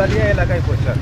কোদালিয়া এলাকায় প্রচার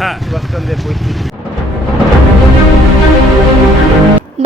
হ্যাঁ। সুভাষচন্দ্রের পৈতৃক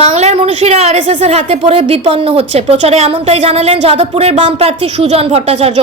বাংলার মনীষীরা আরএসএস এর হাতে পড়ে বিপন্ন হচ্ছে। প্রচারে এমনটাই জানালেন যাদবপুরের বাম প্রার্থী সুজন ভট্টাচার্য।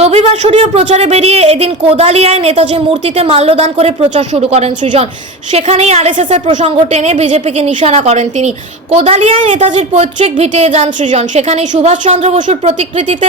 রবিবার সরিয়ে প্রচারে বেরিয়ে এদিন কোদালিয়ায় নেতাজি মূর্তিতে মাল্যদান করে প্রচার শুরু করেন সুজন। সেখানেই আরএসএস এর প্রসঙ্গ টেনে বিজেপিকে নিশানা করেন তিনি। কোদালিয়ায় নেতাজির পৈতৃক ভিটে যান সৃজন। সেখানেই সুভাষচন্দ্র বসুর প্রতিকৃতিতে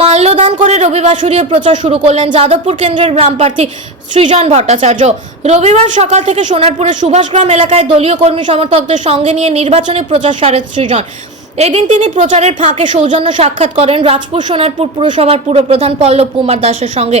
মাল্যদান করে রবিবার সরিয়ে প্রচার শুরু করলেন যাদবপুর কেন্দ্রের বাম প্রার্থী সৃজন ভট্টাচার্য। রবিবার সকাল থেকে সোনারপুরের সুভাষগ্রাম এলাকায় দলীয় কর্মী সমর্থকদের সঙ্গে নিয়ে নির্বাচনী প্রচার সারেন সৃজন। এদিন তিনি প্রচারের ফাঁকে সৌজন্য সাক্ষাৎ করেন রাজপুর সোনারপুর পুরসভার পুরপ্রধান পল্লব কুমার দাসের সঙ্গে।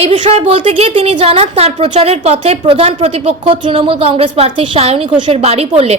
এই বিষয়ে বলতে গিয়ে তিনি জানান, তার প্রচারের পথে প্রধান প্রতিপক্ষ তৃণমূল কংগ্রেস প্রার্থী সায়নী ঘোষের বাড়ি পড়লে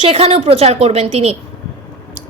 সেখানেও প্রচার করবেন তিনি।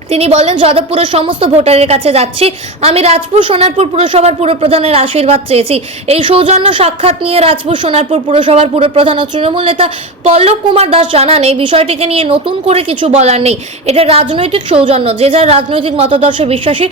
তিনি বলেন, যাদবপুরের সমস্ত ভোটারের কাছে যাচ্ছি। আমি রাজপুর সোনারপুর পুরসভার পুরপ্রধানের আশীর্বাদ চেয়েছি। এই সৌজন্য সাক্ষাৎ নিয়ে রাজপুর সোনারপুর পুরসভার পুরপ্রধান ও তৃণমূল নেতা পল্লব কুমার দাস জানান, এই বিষয়টিকে নিয়ে নতুন করে কিছু বলার নেই। এটা রাজনৈতিক সৌজন্য। যে যার রাজনৈতিক মতাদর্শে বিশ্বাসী,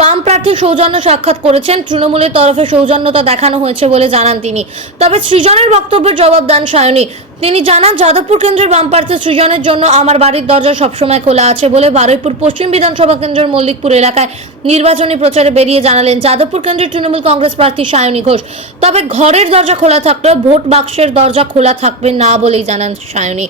বাম প্রার্থী সৌজন্য সাক্ষাৎ করেছেন। তৃণমূলের তরফে সৌজন্যতা দেখানো হয়েছে বলে জানান তিনি। তবে সৃজনের বক্তব্যের জবাব দেন সায়নী। তিনি জানান যাদবপুর কেন্দ্রের বাম প্রার্থী সৃজনের জন্য আমার বাড়ির দরজা সবসময় খোলা আছে বলে বারুইপুর পশ্চিম বিধানসভা কেন্দ্রের মল্লিকপুর এলাকায় নির্বাচনী প্রচারে বেরিয়ে জানালেন যাদবপুর কেন্দ্রের তৃণমূল কংগ্রেস প্রার্থী সায়নী ঘোষ। তবে ঘরের দরজা খোলা থাকলেও ভোট বাক্সের দরজা খোলা থাকবে না বলেই জানান সায়নী।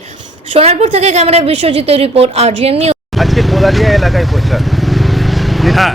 সোনারপুর থেকে ক্যামেরা বিশ্বজিতের রিপোর্ট আরজিএম নিউজ। আজকে এলাকায় প্রচার। হ্যাঁ।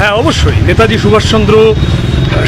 হ্যাঁ অবশ্যই। নেতাজি সুভাষচন্দ্র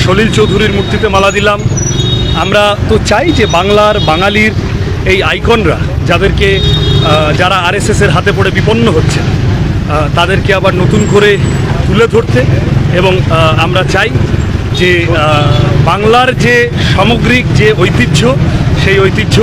সলিল চৌধুরীর মূর্তিতে মালা দিলাম। আমরা তো চাই যে বাংলার বাঙালির এই আইকনরা যাদেরকে যারা আরএসএসের হাতে পড়ে বিপন্ন হচ্ছে তাদেরকে আবার নতুন করে তুলে ধরতে এবং আমরা চাই যে বাংলার যে সামগ্রিক যে ঐতিহ্য, সেই ঐতিহ্য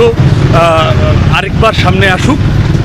আরেকবার সামনে আসুক,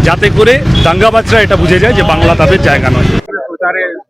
যাতে করে দাঙ্গাবাজরা এটা বুঝে যায় যে বাংলা তাদের জায়গা নয়।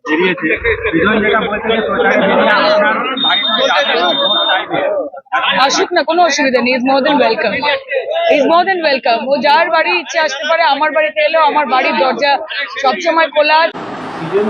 বেরিয়েছে। আসুক না কোনো অসুবিধা নেই। Is more than welcome is more than welcome ও যার বাড়ি ইচ্ছে আসতে পারে আমার বাড়িতে এলেও আমার বাড়ির দরজা সবসময় খোলা।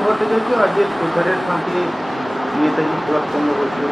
ভট্টাচার্য প্রচারের ফাঁকে নেতাজি সুভাষচন্দ্র বসু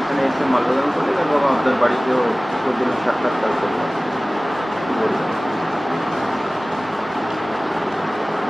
এখানে এসে মাল্যদান করলেন এবং আপনার বাড়িতেও সৌজন্য সাক্ষাৎকার করলেন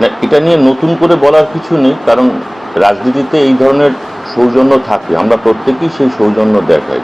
না এটা নিয়ে নতুন করে বলার কিছু নেই কারণ রাজনীতিতে এই ধরনের সৌজন্য থাকে। আমরা প্রত্যেকেই সেই সৌজন্য দেখাই।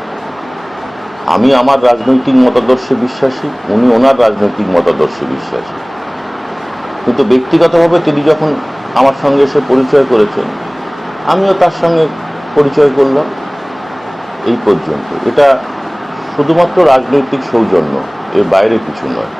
আমি আমার রাজনৈতিক মতাদর্শে বিশ্বাসী, উনি ওনার রাজনৈতিক মতাদর্শে বিশ্বাসী। কিন্তু ব্যক্তিগতভাবে তিনি যখন আমার সঙ্গে এসে পরিচয় করেছেন, আমিও তার সঙ্গে পরিচয় করলাম। এই পর্যন্ত। এটা শুধুমাত্র রাজনৈতিক সৌজন্য, এর বাইরে কিছু নয়।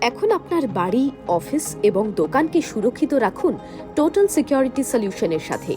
এখন আপনার বাড়ি, অফিস এবং দোকানকে সুরক্ষিত রাখুন টোটাল সিকিউরিটি সলিউশনের সাথে।